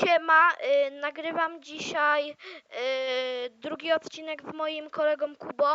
Siema, y, nagrywam dzisiaj y, drugi odcinek z moim kolegą Kubą.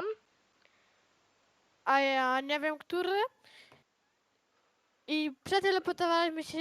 a ja nie wiem który. I przeteleportowaliśmy się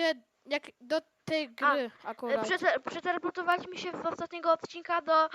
jak do tej gry Y, akurat. Przete- Przeteleportowaliśmy się z ostatniego odcinka do y,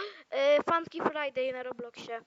Funky Friday na Robloxie.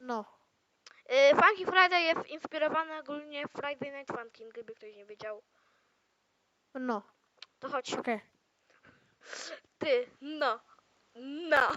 No. Y, Funky Friday jest inspirowany ogólnie Friday Night Funkin', gdyby ktoś nie wiedział. No. To chodź, Okej. Ty, no, no,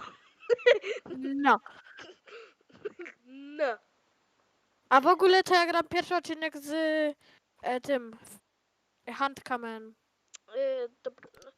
No. no. A w ogóle to ja gram pierwszy odcinek z e, tym Handkamen. Y, dobra, no.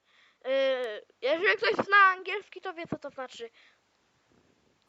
y, jeżeli ktoś zna angielski, to wie co to znaczy.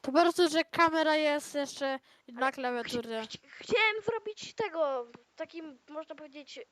To po prostu, że kamera jest jeszcze na klawiaturze. chci- Chciałem zrobić tego, takim, można powiedzieć, e,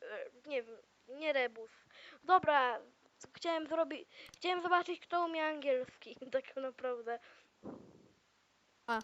nie wiem, nie rebus. Dobra, chciałem zrobić, chciałem zobaczyć, kto umie angielski, tak naprawdę. A.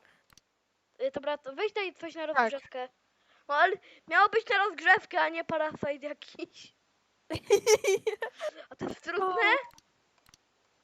Y, Dobra, to weź daj coś na Tak. rozgrzewkę. No ale miało być na rozgrzewkę, a nie parasite jakiś. A to jest trudne?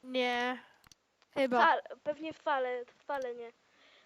Nie. Chyba. Wcale, pewnie wcale, wcale nie.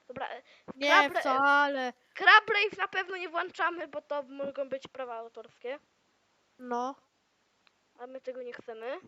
Dobra, e, Nie Krable- wcale. Crab Rave na pewno nie włączamy, bo to mogą być prawa autorskie. No. A my tego nie chcemy.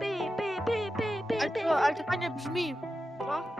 Pi, pi, pi, pi, pi, Ale pi. to, ale to fajnie brzmi. No.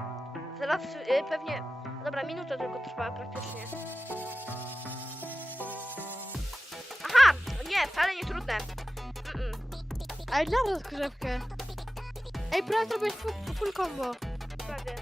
Zaraz y, pewnie... Dobra, minuta tylko trwa praktycznie. Aha! Nie, wcale nie trudne. Mm -mm. Ale dam rozgrzewkę. Ej, prawie zrobiłeś full, full combo. Prawie.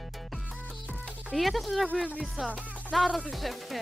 I ja też zrobiłem misa. Na rozgrzewkę.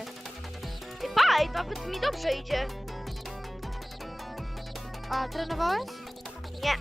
Ej, pa, nawet mi dobrze idzie. A, trenowałeś? Nie.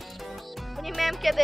Bo nie miałem kiedy.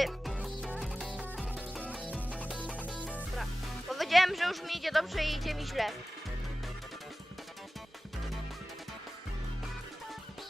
Dobra. Powiedziałem, że już mi idzie dobrze i idzie mi źle.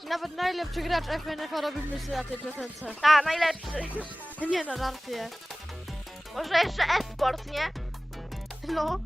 Nawet najlepszy gracz FNF robi myśli na tej piosence. Ta, najlepszy. Nie na narcie. Może jeszcze e-sport, nie? No.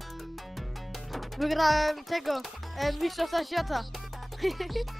Wygrałem tego, e, mistrzostwa świata.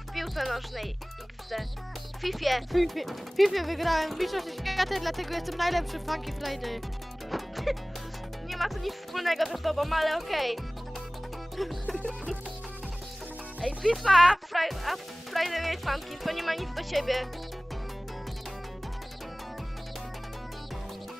W piłce nożnej XD. W Fifie. W FIFA, wygrałem mistrzostwa świata, dlatego jestem najlepszy w Funky Friday. Nie ma to nic wspólnego ze sobą, ale okej. Ej, FIFA, Fri a Friday Night Funkin' to nie ma nic do siebie.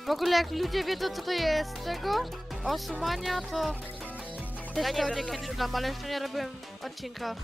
W ogóle jak ludzie wiedzą co to jest tego, osumania, to też Ja nie to wiem, niekiedy znam, ale jeszcze nie robiłem odcinka.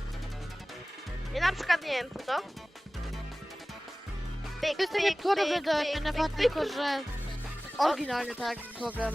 Ja na przykład nie wiem, co to. Pyk, To jest takie pyk, podobne pyk, do pyk, FNF, pyk, pyk. tylko że oryginalnie tak z Bogiem.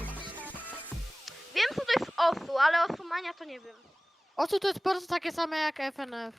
Wiem, co to jest osu, ale osumania to nie wiem. Ocu to jest po prostu takie same jak FNF.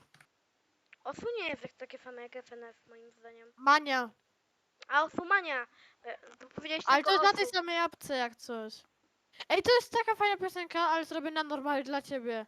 Osu nie jest jak takie same jak FNF, moim zdaniem. Mania. A osumania, e, to powiedziałeś Ale tylko to jest na tej osu. samej apce jak coś. Ej, to jest taka fajna piosenka, ale zrobiona normalnie dla ciebie.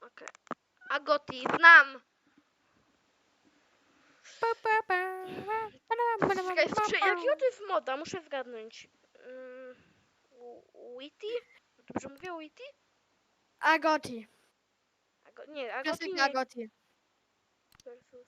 Okej. A Goti, znam. Czekaj, sprze- jakiego to jest moda? Muszę zgadnąć. Wi- Witty? Dobrze mówię Witty? Agoti. Ago, nie, Agoti Piosenka nie. Agoti. Versus.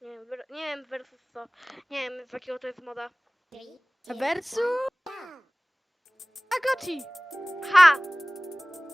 Nie wiem, ver, nie wiem versus co. Nie wiem z jakiego to jest moda. Three, two, Versu one. Agoti. Ha!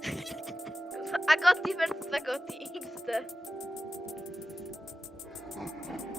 Agoti versus Agoti XD.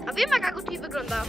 A wiem jak Agoti wygląda.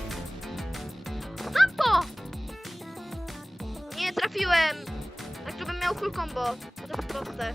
Miał full combo. To jest proste.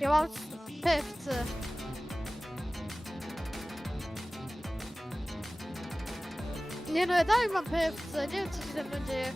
Ja mam pewce. Nie no, ja dalej mam PFC, nie wiem co się ze mną dzieje.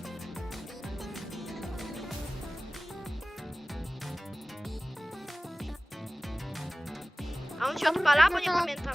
A on się odpala, bo nie pamiętam.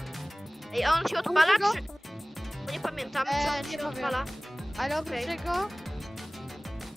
Ej, a on się odpala, czy... Bo nie pamiętam, czy Eee, on nie się powiem. odpala. Ale oprócz tego,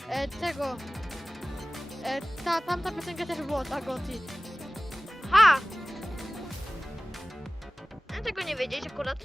e, tego, e, ta, tamta piosenka też była od Agoti. Ha! Ja tego nie wiedzieć akurat.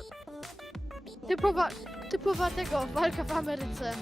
Typowa, typowa tego, walka w Ameryce.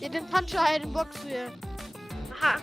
Jeden tańczy, a jeden boksuje. Aha.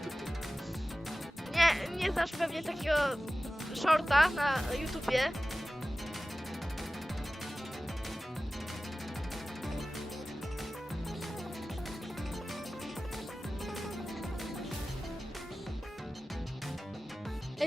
Nie, nie znasz pewnie takiego shorta na YouTubie.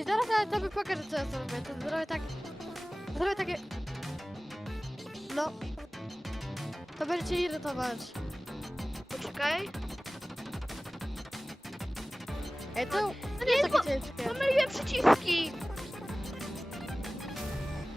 Zaraz ale tobie pokażę co ja zrobię. To zrobię tak... Zrobię takie... No. To będzie cię irytować. Poczekaj. Ej, to, to nie jest takie ciężkie. Pomyliłem przyciski.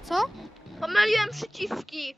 Co? Pomyliłem przyciski.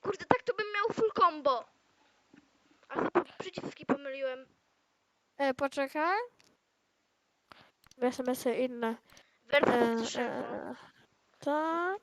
Kurde, tak to bym miał full combo. A to po- przyciski pomyliłem. E, poczekaj. Sobie inne. Shaggy. e, tak.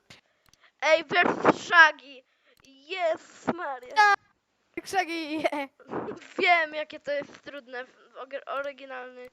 Ej, versus Shaggy. Jest Maria. Krzaki, je. Wiem, jakie to jest trudne. Oryginalny.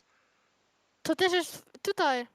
To też jest tutaj.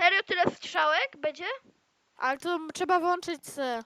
Serio tyle strzałek będzie? Ale to m- trzeba włączyć se.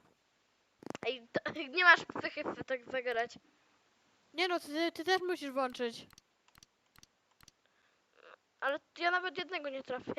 Ej, to, nie masz psychy tak zagrać. Nie no, ty, ty też musisz włączyć. Ale ja nawet jednego nie trafię.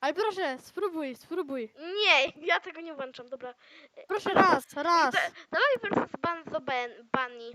Ale proszę, spróbuj, spróbuj. Nie, ja tego nie włączam, dobra. Proszę raz, raz. Da- Dawaj versus Banzo ben, Bunny.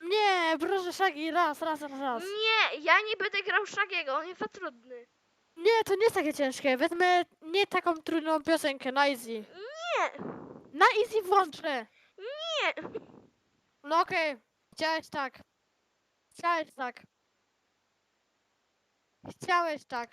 Nie, proszę Shaggy, raz, raz, raz, raz. Nie, ja nie będę grał Shagiego, on jest za trudny. Nie, to nie jest takie ciężkie. Wezmę nie taką trudną piosenkę, na easy. Nie, Na easy włączę. nie. No okej, chciałeś tak. Chciałeś tak. Chciałeś tak.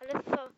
Ale co?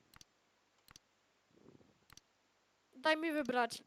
Daj mi wybrać.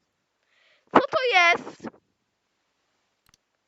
Co to jest?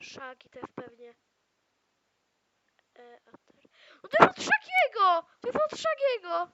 Shaggy to jest pewnie. E, ter- no to jest od Shagiego! To jest od Shagiego!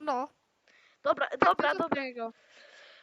No. Dobra, tak, dobra, dobra.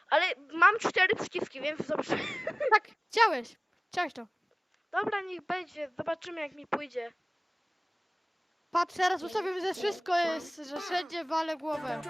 Ale mam cztery przyciski, więc dobrze. Tak, chciałeś. Chciałeś to. Dobra, niech będzie. Zobaczymy jak mi pójdzie. Patrz, teraz ustawiam, że wszystko jest, że wszędzie walę głowę.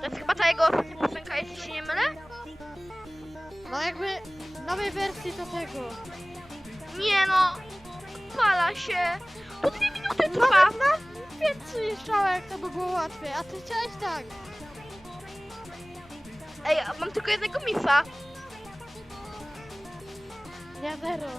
To jest chyba ta jego ostatnia piosenka, jeśli się nie mylę? No jakby nowej wersji to tego. Nie no! Pala się! To dwie minuty trwa! Nawet na więcej strzałek to by było łatwiej, a ty chciałeś tak. Ej, a mam tylko jednego misa. Nie zero.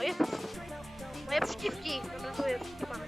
Moje przyciski. Dobra, tu jest. Tu mam.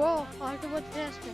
Ło, ale to było ciężkie.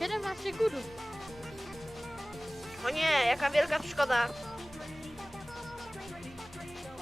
Siedemnaście gudów. O nie, jaka wielka szkoda.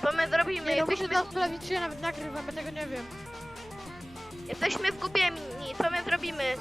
Co my zrobimy? Nie no, muszę Jesteśmy, teraz sprawdzić, czy ja nawet nagrywam, ja tego nie wiem. Jesteśmy zgubieni. Co my zrobimy?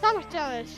Sam chciałeś.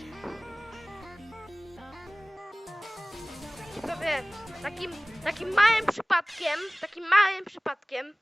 Sobie takim, takim małym przypadkiem, takim małym przypadkiem.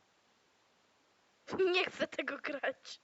Nie chcę tego grać.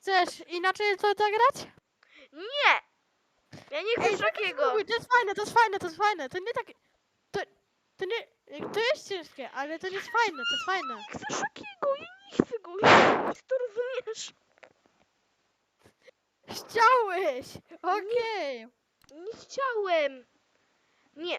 Chcesz inaczej to zagrać? Nie! Ja nie chcę Ej, takiego. To jest fajne, to jest fajne, to jest fajne. To nie takie... To, to nie... To jest ciężkie, ale to nie jest fajne, to jest fajne. Chcę takiego, ja nie chcę go. Ty to rozumiesz? Chciałeś! Okej. Nie chciałem. Nie.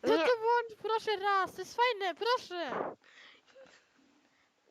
To Nie. to włącz proszę raz, to jest fajne, proszę.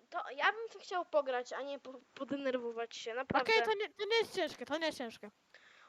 To ja bym to chciał pograć, a nie po, podenerwować się, Okej, naprawdę. to, nie, to nie jest ciężkie, to nie jest ciężkie.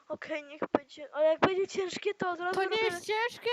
Okej, niech będzie. Ale jak będzie ciężkie, to od razu To nie robię- jest ciężkie?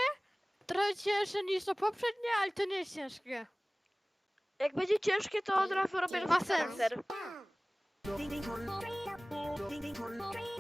Trochę cięższe niż to poprzednie, ale to nie jest ciężkie. Jak będzie ciężkie, to od razu robię Ma sens.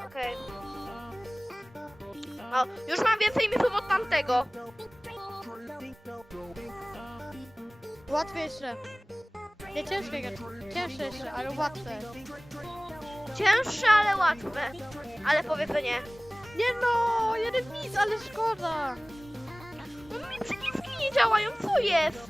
Okej. O, już mam więcej minut od tamtego. Łatwiejsze. Nie ciężkie, cięższe jeszcze, ale łatwe. Cięższe, ale łatwe. Ale powiedzenie. Nie no, jeden mis, ale szkoda. Przyciski nie działają, co jest?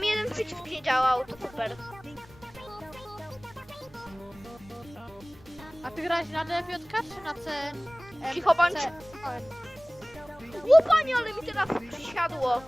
Mi jeden przycisk nie działał, to super. A ty grałeś na DFJ czy na C? Cicho bądź. C? Łopanie, ale mi teraz przysiadło.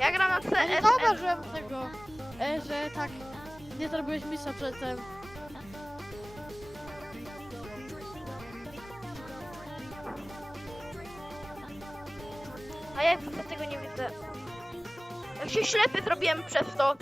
Ja gram na CS. zauważyłem tego, e, że tak nie zrobiłeś misa przedtem. A ja tego nie widzę. Jak się ślepy zrobiłem przez to.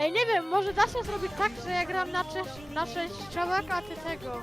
Ej, nie wiem, może da się zrobić tak, że ja gram na, cze- na sześć strzałek, a ty tego.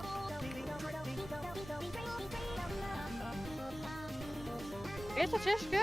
Jest to ciężkie?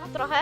No trochę.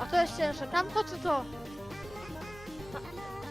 A to jest cięższe. Tamto czy to?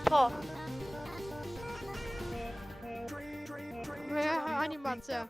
To. Animacja.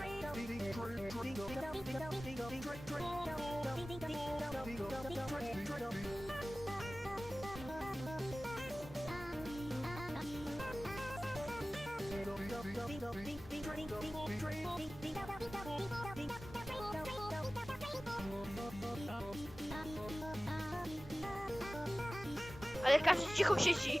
Ale każdy cicho siedzi.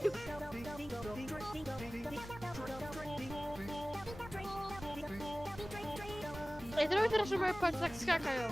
Ej, zrobię teraz, że moje palce tak skakają.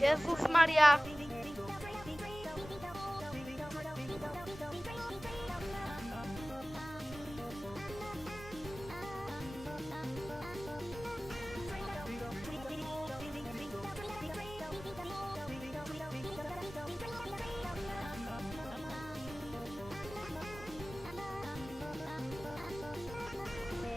Jezus Maria.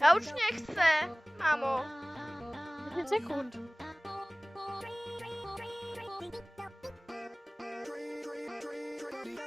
Ja już nie chcę, mamo. 10 sekund.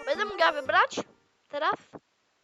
Będę mogła wybrać teraz?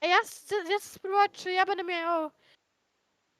Ej, ja chcę, ja chcę spróbować, czy ja będę miał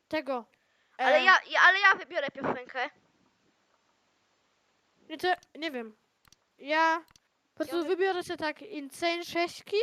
tego. Ale e, ja, ja, ale ja wybiorę piosenkę. Nie, to, nie wiem. Ja po prostu wybiorę sobie tak Insane sześćki.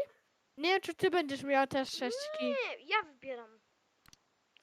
Nie wiem, czy ty będziesz miała też sześćki. Nie, ja wybieram.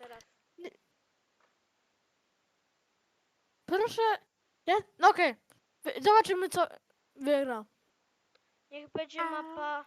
Teraz. Proszę. Ja, no okej. Wy- Zobaczymy, co wygra. Niech będzie A. mapa.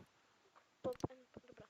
Pop, dobra.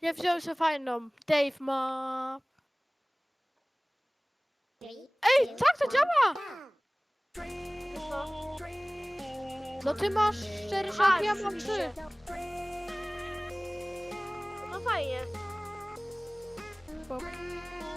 Ja wziąłem sobie fajną. Dave ma. Ej, tak to działa! No, ty masz cztery Aha, szaki, ja mam trzy. no fajnie.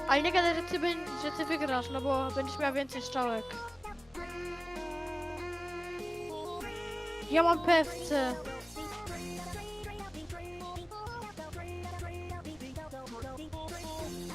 Ale nie gadaj, że ty, będ- że ty wygrasz, no bo będziesz miała więcej strzałek. Ja mam PFC.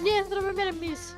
Nie, zrobię jeden mis.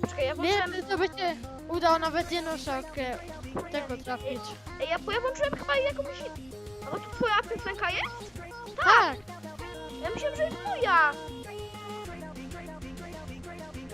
Poczekaj, ja Nie, włączyłem. to by się udało nawet jedną szałkę tego trafić. Ej, ja, ja włączyłem chyba jakąś. A bo tu twoja piosenka jest? Tak! Ja myślałem, że jest moja.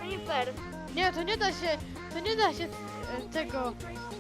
To nie to nie da się, to nie da się e, tego,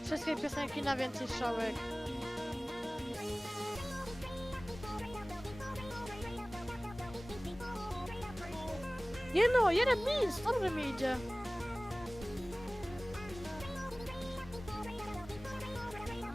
wszystkie piosenki na więcej strzałek. Nie no, jeden mis, dobrze mi idzie.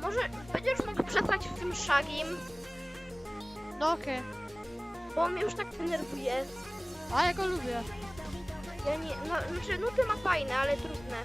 Może będziesz mógł przestać w tym szagim, No okej, bo on mnie już tak denerwuje. a ja go lubię. Ja nie. No, znaczy, nuty ma fajne, ale trudne.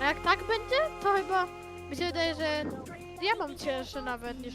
A jak tak będzie, to chyba mi się wydaje, że ja mam cięższe nawet niż.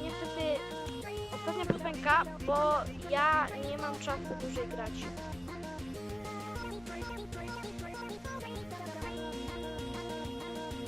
Niestety ostatnia piosenka, bo ja nie mam czasu dłużej grać.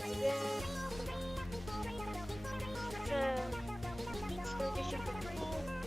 Więc... Jeszcze 40 sekund.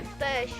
Jesteś?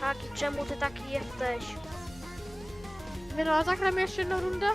Szaki, czemu ty taki jesteś? No, a zagram jeszcze jedną rundę?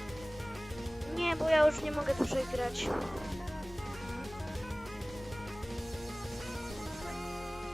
Nie, bo ja już nie mogę dłużej grać.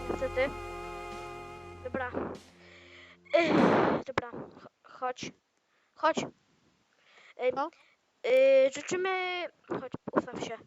Niestety. Dobra. Ech, dobra, Ch- chodź. Chodź. Ej, No. y, życzymy... Chodź, ustaw się.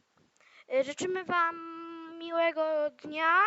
Y, życzymy wam miłego dnia.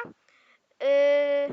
Y,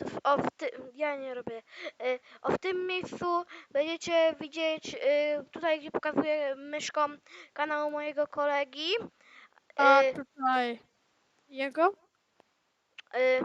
w, o, w ty, ja nie robię. Y, o, w tym miejscu będziecie widzieć y, tutaj, gdzie pokazuję myszką kanał mojego kolegi. A Y, tutaj jego? y,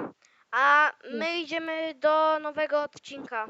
a my idziemy do nowego odcinka.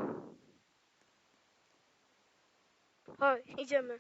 Chodź, idziemy.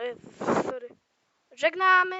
Y, sorry. Żegnamy!